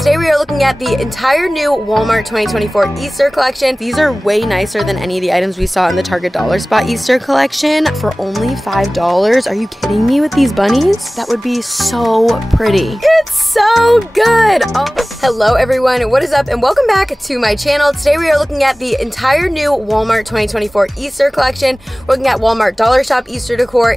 Today we are looking at the entire new Walmart 2024 Easter collection. These are way nicer than any of the items we saw in the Target Dollar Spot Easter collection for only $5. Are you kidding me with these bunnies? That would be so pretty. It's so good. Oh. Hello everyone, what is up and welcome back to my channel. Today we are looking at the entire new Walmart 2024 Easter collection. We're looking at Walmart Dollar Shop Easter decor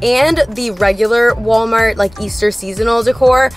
and the regular Walmart like Easter seasonal decor.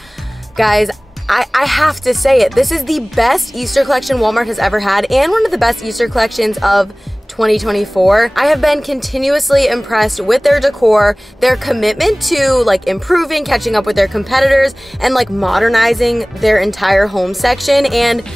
Guys, I, I, have to say it. This is the best Easter collection Walmart has ever had and one of the best Easter collections of 2024. I have been continuously impressed with their decor, their commitment to like improving, catching up with their competitors, and like modernizing their entire home section. And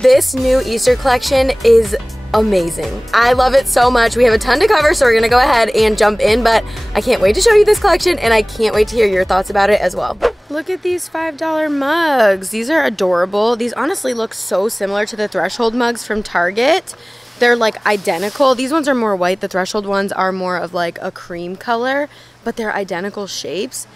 this new Easter collection is amazing. I love it so much. We have a ton to cover, so we're gonna go ahead and jump in, but I can't wait to show you this collection and I can't wait to hear your thoughts about it as well. Look at these $5 mugs. These are adorable. These honestly look so similar to the Threshold mugs from Target. They're like identical. These ones are more white. The Threshold ones are more of like a cream color, but they're identical shapes.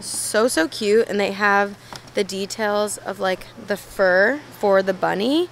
So, so cute. And they have the details of like the fur for the bunny.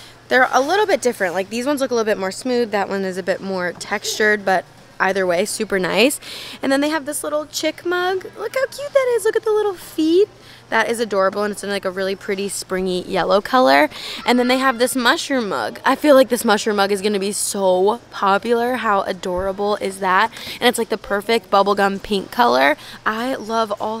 They're a little bit different. Like these ones look a little bit more smooth. That one is a bit more textured, but either way, super nice. And then they have this little chick mug. Look how cute that is. Look at the little feet. That is adorable and it's in like a really pretty springy yellow color. And then they have this mushroom mug. I feel like this mushroom mug is going to be so popular. How adorable is that? And it's like the perfect bubblegum pink color. I love all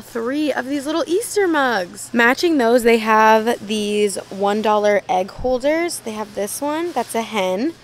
three of these little Easter mugs. Matching those, they have these $1 egg holders. They have this one. That's a hen.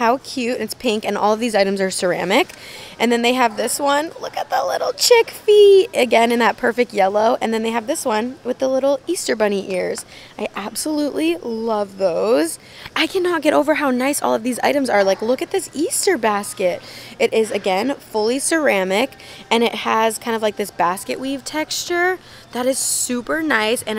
How cute. It's pink and all of these items are ceramic. And then they have this one. Look at the little chick feet. Again, in that perfect yellow. And then they have this one with the little Easter bunny ears. I absolutely love those. I cannot get over how nice all of these items are. Like, look at this Easter basket. It is, again, fully ceramic. And it has kind of like this basket weave texture. That is super nice. And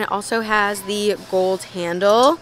it also has the gold handle.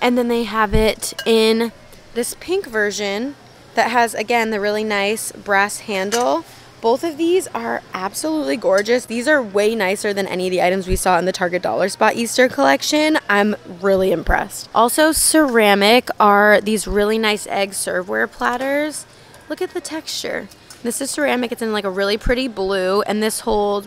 And then they have it in this pink version that has, again, the really nice brass handle. Both of these are absolutely gorgeous. These are way nicer than any of the items we saw in the Target Dollar Spot Easter collection. I'm really impressed. Also ceramic are these really nice egg serveware platters. Look at the texture. This is ceramic. It's in like a really pretty blue, and this holds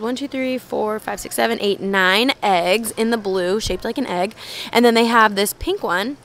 one, two, three, four, five, six, seven, eight, nine eggs in the blue, shaped like an egg. And then they have this pink one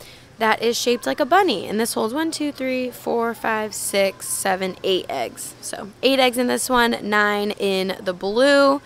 that is shaped like a bunny. And this holds one, two, three, four, five, six, seven, eight eggs. So eight eggs in this one, nine in the blue.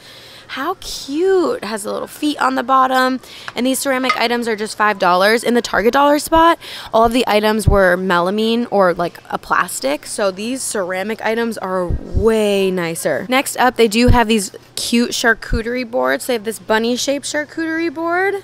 How cute. Has the little feet on the bottom. And these ceramic items are just $5. In the Target dollar spot, all of the items were melamine or like a plastic. So these ceramic items are way nicer. Next up, they do have these cute charcuterie boards. They have this bunny shaped charcuterie board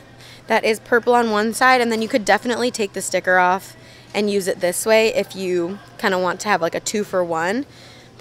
that is purple on one side and then you could definitely take the sticker off and use it this way if you kind of want to have like a two for one.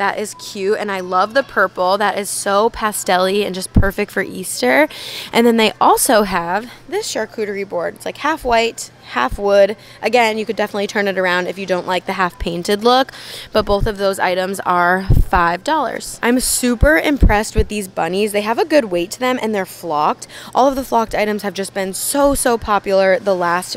That is cute and I love the purple. That is so pastelly and just perfect for Easter. And then they also have this charcuterie board. It's like half white, half wood. Again, you could definitely turn it around if you don't like the half painted look, but both of those items are $5. I'm super impressed with these bunnies. They have a good weight to them and they're flocked. All of the flocked items have just been so, so popular the last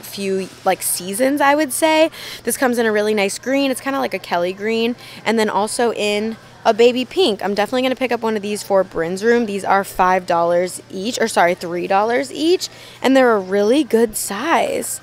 few like seasons, I would say. This comes in a really nice green. It's kind of like a Kelly green. And then also in a baby pink. I'm definitely going to pick up one of these for Bryn's room. These are $5 each, or sorry, $3 each, and they're a really good size.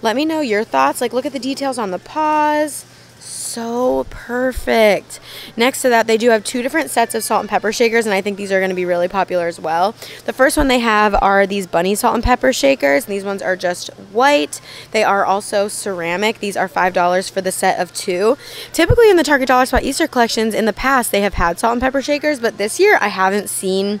Let me know your thoughts. Like, look at the details on the paws. So perfect. Next to that, they do have two different sets of salt and pepper shakers, and I think these are going to be really popular as well. The first one they have are these bunny salt and pepper shakers, and these ones are just white. They are also ceramic. These are $5 for the set of two. Typically in the Target Dollar Spot Easter collections, in the past, they have had salt and pepper shakers, but this year I haven't seen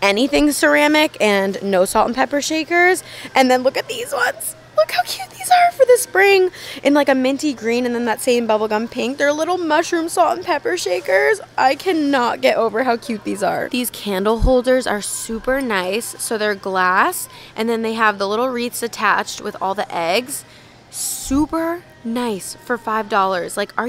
anything ceramic and no salt and pepper shakers. And then look at these ones. Look how cute these are for the spring in like a minty green and then that same bubblegum pink. They're little mushroom salt and pepper shakers. I cannot get over how cute these are. These candle holders are super nice. So they're glass and then they have the little wreaths attached with all the eggs. Super nice for $5. Like, are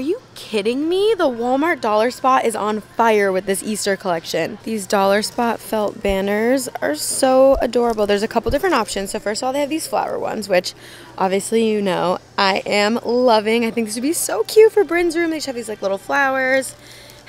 you kidding me? The Walmart Dollar Spot is on fire with this Easter collection. These Dollar Spot felt banners are so adorable. There's a couple different options. So first of all, they have these flower ones, which obviously you know I am loving. I think this would be so cute for Bryn's room. They just have these like little flowers.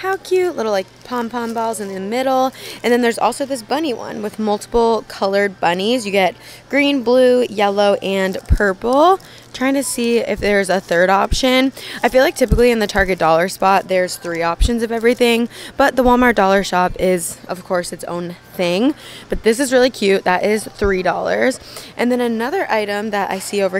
How cute, little like pom-pom balls in the middle. And then there's also this bunny one with multiple colored bunnies. You get green, blue, yellow, and purple. Trying to see if there's a third option. I feel like typically in the Target dollar spot, there's three options of everything, but the Walmart dollar shop is, of course, its own thing. But this is really cute. That is $3. And then another item that I see over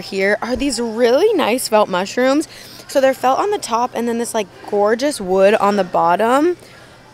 here are these really nice felt mushrooms. So they're felt on the top and then this like gorgeous wood on the bottom.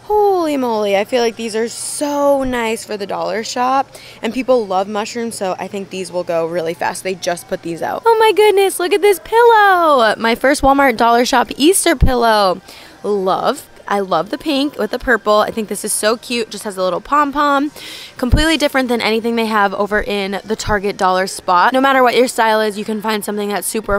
Holy moly, I feel like these are so nice for the dollar shop and people love mushrooms so I think these will go really fast. They just put these out. Oh my goodness, look at this pillow. My first Walmart dollar shop Easter pillow. Love I love the pink with the purple. I think this is so cute. Just has a little pom-pom. Completely different than anything they have over in the Target dollar spot. No matter what your style is, you can find something that's super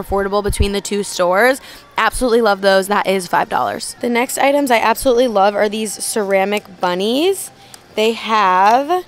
affordable between the two stores. Absolutely love those. That is $5. The next items I absolutely love are these ceramic bunnies. They have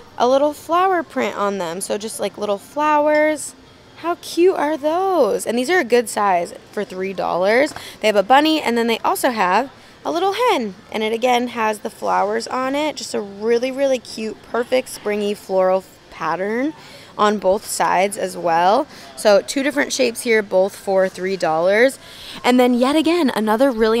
a little flower print on them. So just like little flowers. How cute are those? And these are a good size for $3. They have a bunny and then they also have a little hen and it again has the flowers on it. Just a really really cute perfect springy floral pattern on both sides as well. So two different shapes here both for three dollars. And then yet again another really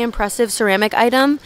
impressive ceramic item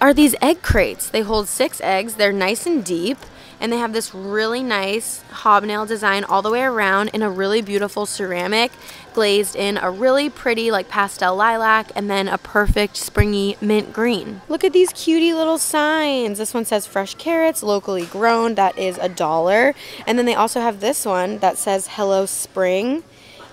are these egg crates. They hold six eggs. They're nice and deep and they have this really nice hobnail design all the way around in a really beautiful ceramic glazed in a really pretty like pastel lilac and then a perfect springy mint green. Look at these cutie little signs. This one says fresh carrots, locally grown. That is a dollar. And then they also have this one that says hello spring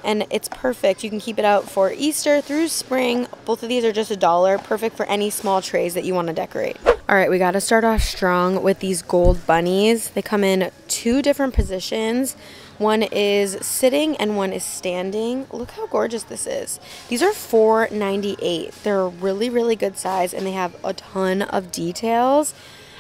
and it's perfect. You can keep it out for Easter through spring. Both of these are just a dollar, perfect for any small trays that you want to decorate. All right, we got to start off strong with these gold bunnies. They come in two different positions. One is sitting and one is standing. Look how gorgeous this is. These are $4.98. They're a really, really good size and they have a ton of details.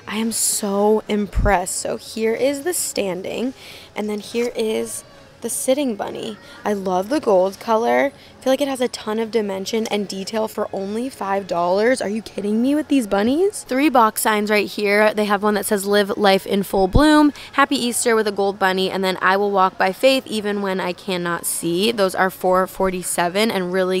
I am so impressed. So here is the standing and then here is the sitting bunny. I love the gold color. I feel like it has a ton of dimension and detail for only $5. Are you kidding me with these bunnies? Three box signs right here. They have one that says live life in full bloom, happy Easter with a gold bunny, and then I will walk by faith even when I cannot see. Those are 447 and really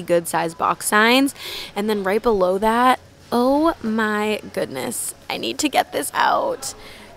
good size box signs. And then right below that, oh my goodness, I need to get this out.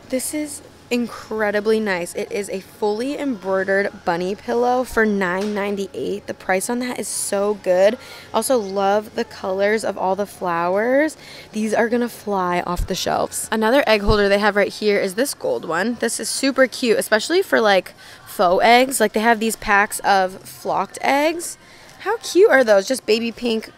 This is incredibly nice. It is a fully embroidered bunny pillow for $9.98. The price on that is so good. Also love the colors of all the flowers. These are gonna fly off the shelves. Another egg holder they have right here is this gold one. This is super cute, especially for like faux eggs. Like they have these packs of flocked eggs how cute are those? Just baby pink,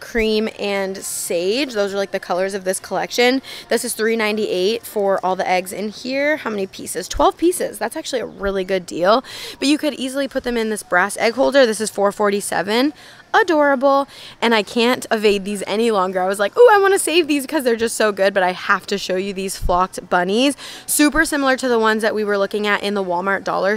cream, and sage. Those are like the colors of this collection. This is $3.98 for all the eggs in here. How many pieces? 12 pieces. That's actually a really good deal. But you could easily put them in this brass egg holder. This is $4.47 adorable and I can't evade these any longer. I was like, oh, I want to save these because they're just so good, but I have to show you these flocked bunnies. Super similar to the ones that we were looking at in the Walmart dollar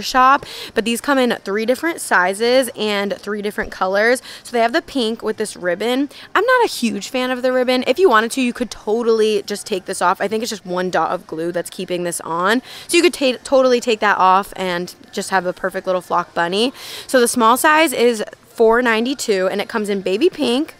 shop, but these come in three different sizes and three different colors. So they have the pink with this ribbon. I'm not a huge fan of the ribbon. If you wanted to, you could totally just take this off. I think it's just one dot of glue that's keeping this on. So you could totally take that off and just have a perfect little flock bunny. So the small size is $4.92 and it comes in baby pink.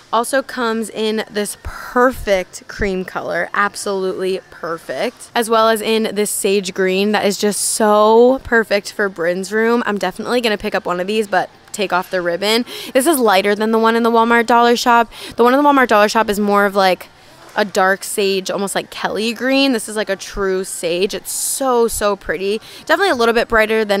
Also comes in this perfect cream color, absolutely perfect, as well as in this sage green that is just so perfect for Bryn's room. I'm definitely gonna pick up one of these, but take off the ribbon. This is lighter than the one in the Walmart dollar shop. The one in the Walmart dollar shop is more of like a dark sage, almost like Kelly green. This is like a true sage. It's so, so pretty. Definitely a little bit brighter than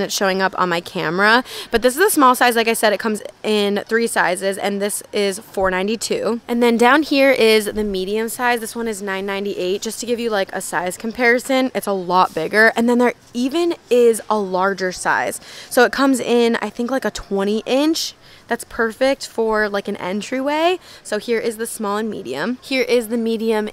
it's showing up on my camera. But this is a small size. Like I said, it comes in three sizes and this is $4.92. And then down here is the medium size. This one is $9.98. Just to give you like a size comparison, it's a lot bigger. And then there even is a larger size. So it comes in, I think like a 20 inch that's perfect for like an entryway. So here is the small and medium. Here is the medium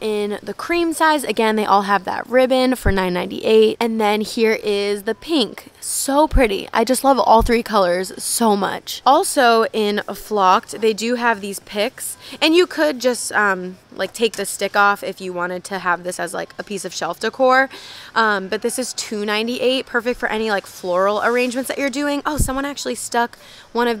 in the cream size. Again, they all have that ribbon for $9.98. And then here is the pink. So pretty. I just love all three colors so much. Also in Flocked, they do have these picks and you could just um, like take the stick off if you wanted to have this as like a piece of shelf decor. Um, but this is $2.98, perfect for any like floral arrangements that you're doing. Oh, someone actually stuck one of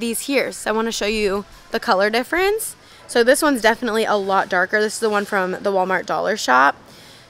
these here. So I want to show you the color difference. So this one's definitely a lot darker. This is the one from the Walmart Dollar Shop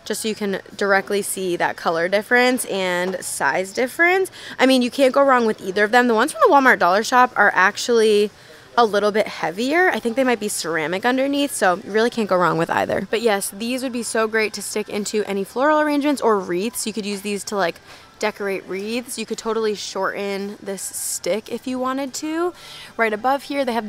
just so you can directly see that color difference and size difference. I mean, you can't go wrong with either of them. The ones from the Walmart Dollar Shop are actually a little bit heavier. I think they might be ceramic underneath, so you really can't go wrong with either. But yes, these would be so great to stick into any floral arrangements or wreaths. You could use these to like decorate wreaths. You could totally shorten this stick if you wanted to. Right above here, they have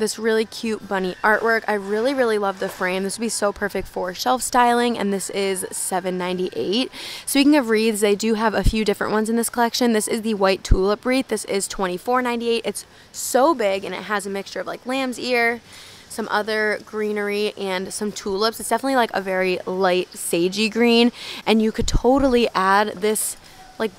this really cute bunny artwork. I really, really love the frame. This would be so perfect for shelf styling, and this is $7.98. Speaking of wreaths, they do have a few different ones in this collection. This is the white tulip wreath. This is $24.98. It's so big, and it has a mixture of like lamb's ear, some other greenery and some tulips. It's definitely like a very light sagey green and you could totally add this like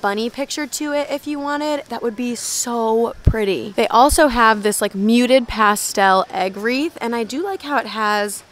bunny picture to it if you wanted. That would be so pretty. They also have this like muted pastel egg wreath and I do like how it has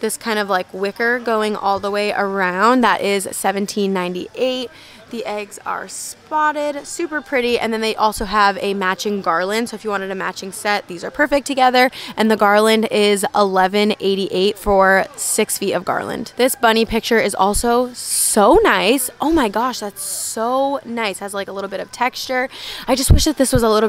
this kind of like wicker going all the way around. That is $17.98. The eggs are spotted, super pretty, and then they also have a matching garland. So if you wanted a matching set, these are perfect together. And the garland is $11.88 for six feet of garland. This bunny picture is also so nice. Oh my gosh, that's so nice. Has like a little bit of texture. I just wish that this was a little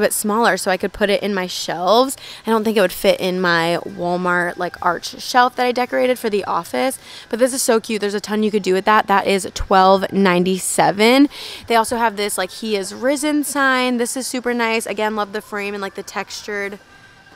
bit smaller so I could put it in my shelves. I don't think it would fit in my Walmart like arch shelf that I decorated for the office, but this is so cute. There's a ton you could do with that. That is $12.97 in. They also have this like he is risen sign. This is super nice. Again, love the frame and like the textured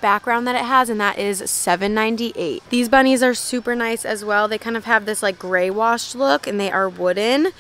background that it has and that is $7.98. These bunnies are super nice as well. They kind of have this like gray washed look and they are wooden.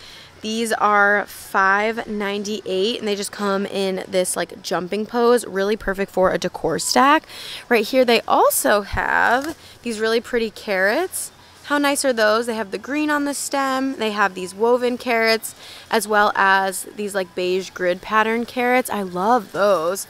These are $5.98 and they just come in this like jumping pose, really perfect for a decor stack. Right here they also have these really pretty carrots. How nice are those? They have the green on the stem. They have these woven carrots as well as these like beige grid pattern carrots. I love those.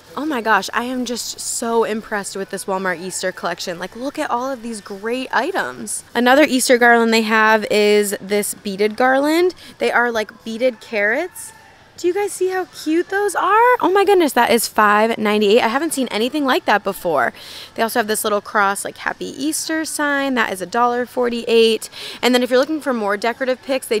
Oh my gosh, I am just so impressed with this Walmart Easter collection. Like, look at all of these great items. Another Easter garland they have is this beaded garland. They are like beaded carrots do you guys see how cute those are? Oh my goodness, that is $5.98. I haven't seen anything like that before. They also have this little cross like Happy Easter sign. That is $1.48. And then if you're looking for more decorative picks, they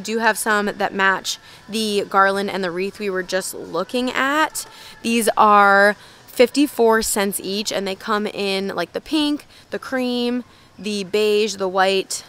do have some that match the garland and the wreath we were just looking at. These are 54 cents each and they come in like the pink, the cream, the beige, the white,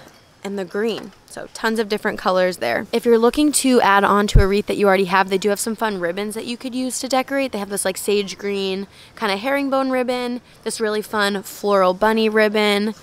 and the green. So tons of different colors there. If you're looking to add on to a wreath that you already have, they do have some fun ribbons that you could use to decorate. They have this like sage green kind of herringbone ribbon, this really fun floral bunny ribbon.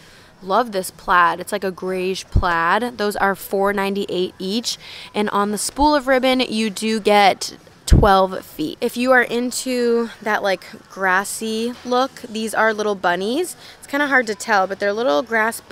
Love this plaid. It's like a grayish plaid. Those are $4.98 each. And on the spool of ribbon, you do get 12 feet. If you are into that like grassy look, these are little bunnies. It's kind of hard to tell, but they're little grass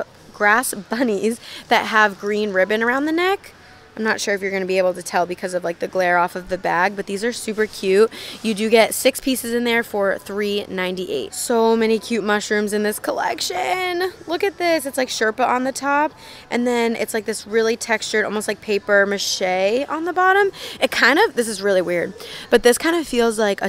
grass bunnies that have green ribbon around the neck. I'm not sure if you're going to be able to tell because of like the glare off of the bag, but these are super cute. You do get six pieces in there for $3.98. So many cute mushrooms in this collection. Look at this. It's like Sherpa on the top, and then it's like this really textured, almost like paper mache on the bottom. It kind of, this is really weird, but this kind of feels like a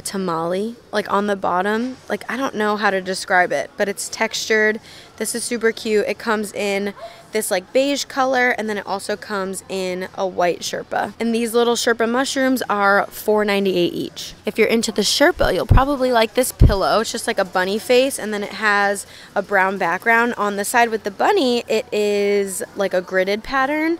tamale, like on the bottom. Like, I don't know how to describe it, but it's textured This is super cute. It comes in this like beige color and then it also comes in a white Sherpa. And these little Sherpa mushrooms are $4.98 each. If you're into the Sherpa, you'll probably like this pillow. It's just like a bunny face and then it has a brown background. On the side with the bunny, it is like a gridded pattern.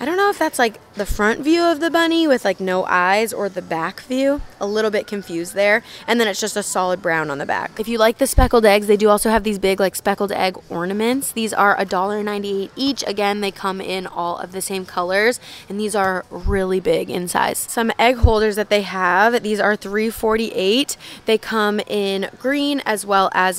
I don't know if that's like the front view of the bunny with like no eyes or the back view. A little bit confused there. And then it's just a solid brown on the back. If you like the speckled eggs, they do also have these big like speckled egg ornaments. These are $1.98 each. Again, they come in all of the same colors and these are really big in size. Some egg holders that they have, these are $3.48. They come in green as well as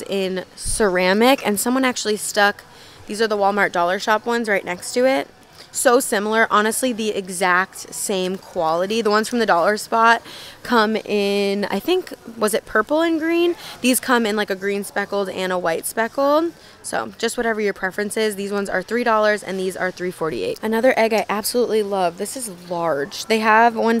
in ceramic and someone actually stuck these are the Walmart Dollar Shop ones right next to it so similar. Honestly the exact same quality. The ones from the dollar spot come in i think was it purple and green? These come in like a green speckled and a white speckled. So just whatever your preference is. These ones are three dollars and these are 3.48 another egg i absolutely love. This is large. They have one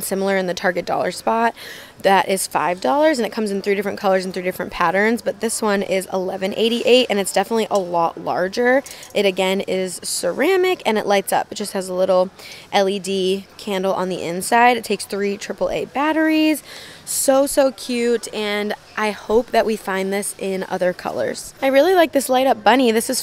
similar in the target dollar spot that is five dollars and it comes in three different colors and three different patterns but this one is 11.88 and it's definitely a lot larger. It again is ceramic and it lights up. It just has a little led candle on the inside. It takes three aaa batteries. So so cute and I hope that we find this in other colors. I really like this light up bunny. This is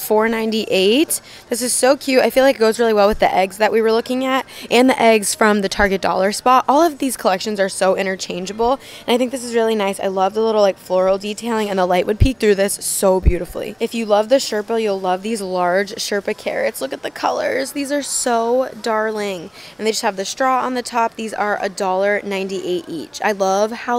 $4.98. This is so cute. I feel like it goes really well with the eggs that we were looking at and the eggs from the Target dollar spot. All of these collections are so interchangeable and I think this is really nice. I love the little like floral detailing and the light would peek through this so beautifully. If you love the Sherpa, you'll love these large Sherpa carrots. Look at the colors. These are so darling. And they just have the straw on the top. These are $1.98 each. I love how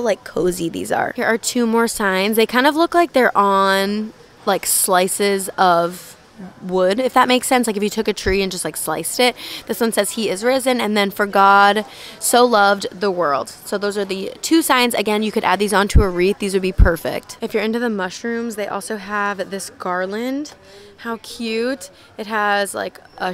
like cozy these are. Here are two more signs. They kind of look like they're on like slices of wood, if that makes sense. Like if you took a tree and just like sliced it. This one says he is risen and then for God so loved the world. So those are the two signs. Again, you could add these onto a wreath. These would be perfect. If you're into the mushrooms, they also have this garland. How cute. It has like a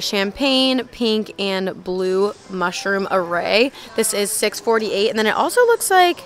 champagne, pink, and blue mushroom array. This is 648 and then it also looks like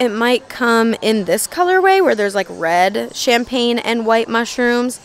it might come in this colorway where there's like red champagne and white mushrooms.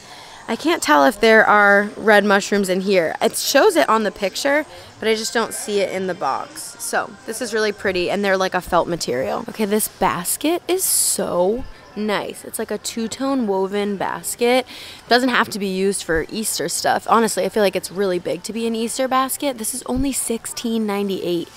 I can't tell if there are red mushrooms in here. It shows it on the picture, but I just don't see it in the box. So this is really pretty and they're like a felt material. Okay, this basket is so nice. It's like a two-tone woven basket. Doesn't have to be used for Easter stuff. Honestly, I feel like it's really big to be an Easter basket. This is only $16.98.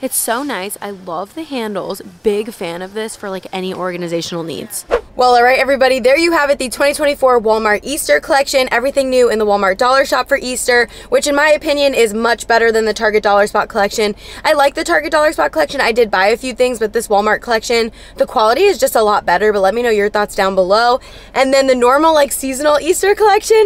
It's so nice. I love the handles. Big fan of this for like any organizational needs. Well, all right, everybody, there you have it, the 2024 Walmart Easter collection. Everything new in the Walmart Dollar Shop for Easter, which in my opinion is much better than the Target Dollar Spot collection. I like the Target Dollar Spot collection. I did buy a few things, but this Walmart collection, the quality is just a lot better, but let me know your thoughts down below. And then the normal like seasonal Easter collection,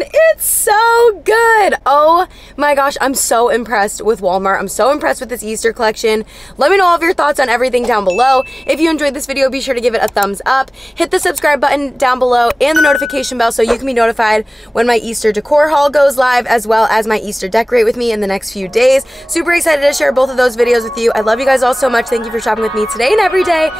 it's so good. Oh my gosh, I'm so impressed with Walmart. I'm so impressed with this Easter collection. Let me know all of your thoughts on everything down below. If you enjoyed this video, be sure to give it a thumbs up. Hit the subscribe subscribe button down below and the notification bell so you can be notified when my Easter decor haul goes live as well as my Easter decorate with me in the next few days. Super excited to share both of those videos with you. I love you guys all so much. Thank you for shopping with me today and every day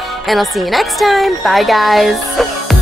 and I'll see you next time. Bye guys.